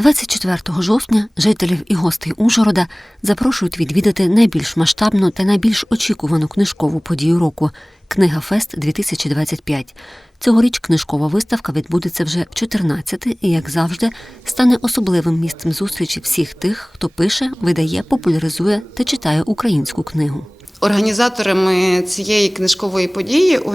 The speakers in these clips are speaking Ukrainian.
24 жовтня жителів і гостей Ужгорода запрошують відвідати найбільш масштабну та найбільш очікувану книжкову подію року Книга Фест 2025. Цьогоріч книжкова виставка відбудеться вже в 14 і, як завжди, стане особливим місцем зустрічі всіх тих, хто пише, видає, популяризує та читає українську книгу. Організаторами цієї книжкової події у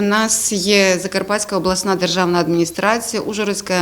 нас є Закарпатська обласна державна адміністрація, Ужгородська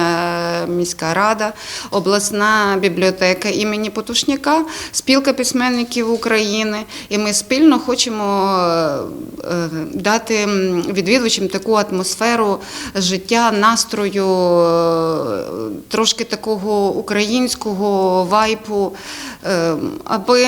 міська рада, обласна бібліотека імені Потушняка, спілка письменників України. І ми спільно хочемо е, е, дати відвідувачам таку атмосферу життя, настрою, е, трошки такого українського вайпу, е, аби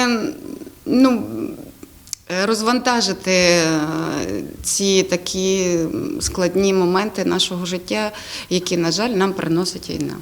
ну. Е, Розвантажити е, ці такі складні моменти нашого життя, які, на жаль, нам приносить війна.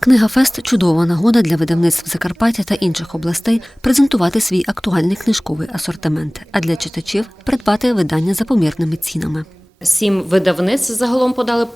Книга Фест чудова нагода для видавництв Закарпаття та інших областей презентувати свій актуальний книжковий асортимент, а для читачів придбати видання за помірними цінами. Сім видавництв загалом подали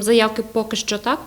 заявки поки що так.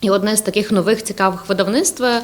І одне з таких нових цікавих видавництв е,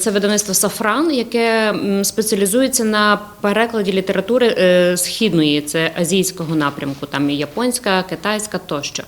це видавництво Сафран, яке спеціалізується на перекладі літератури е, східної, це азійського напрямку, там і японська, китайська тощо.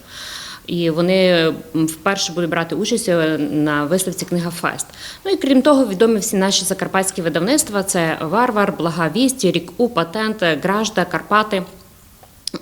І вони вперше будуть брати участь е, на виставці Книга Фест. Ну і крім того, відомі всі наші закарпатські видавництва: це Варвар, Блага Вість, Рік У, Патент, Гражда, Карпати.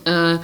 Е,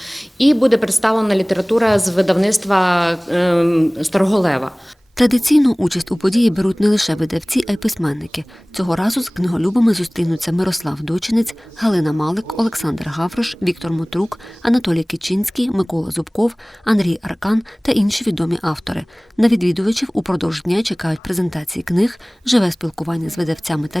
І буде представлена література з видавництва ем, Старого Лева. Традиційну участь у події беруть не лише видавці, а й письменники. Цього разу з книголюбами зустрінуться Мирослав Дочинець, Галина Малик, Олександр Гаврош, Віктор Мотрук, Анатолій Кичинський, Микола Зубков, Андрій Аркан та інші відомі автори. На відвідувачів упродовж дня чекають презентації книг, живе спілкування з видавцями та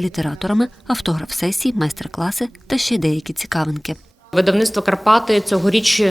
літераторами, автограф сесії, майстер-класи та ще деякі цікавинки. Видавництво Карпати цьогоріч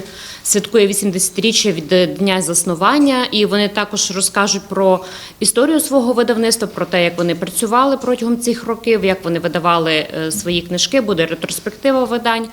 святкує 80-річчя від дня заснування, і вони також розкажуть про історію свого видавництва, про те, як вони працювали протягом цих років, як вони видавали е, свої книжки. Буде ретроспектива видань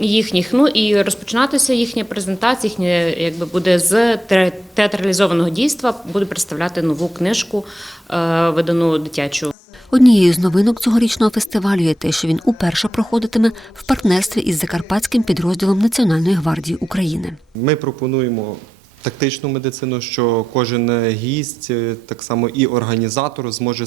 їхніх. Ну і розпочинатися їхня презентація, їхня якби буде з те- театралізованого дійства. Буде представляти нову книжку, е, видану дитячу. Однією з новинок цьогорічного фестивалю є те, що він уперше проходитиме в партнерстві із закарпатським підрозділом Національної гвардії України. Ми пропонуємо тактичну медицину, що кожен гість, е, так само і організатор, зможе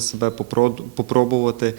себе попро- попробувати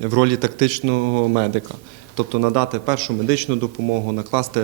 в ролі тактичного медика. Тобто надати першу медичну допомогу, накласти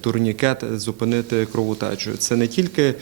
турнікет, зупинити кровотечу. Це не тільки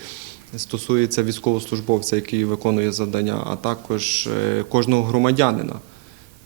стосується військовослужбовця, який виконує завдання, а також е, кожного громадянина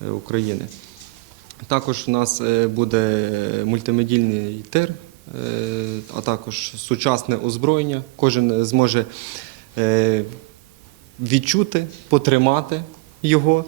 е, України. Також у нас е, буде мультимедійний тир, а також сучасне озброєння. Кожен зможе відчути, потримати його,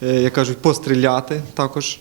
як кажуть, постріляти також.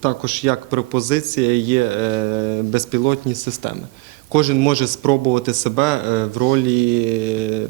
Також як пропозиція є безпілотні системи. Кожен може спробувати себе е, в ролі е,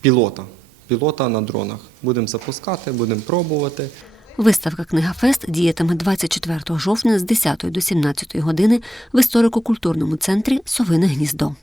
пілота, пілота на дронах. Будемо запускати, будемо пробувати. Виставка Фест діятиме 24 жовтня з 10 до 17 години в історико-культурному центрі Совине гніздо.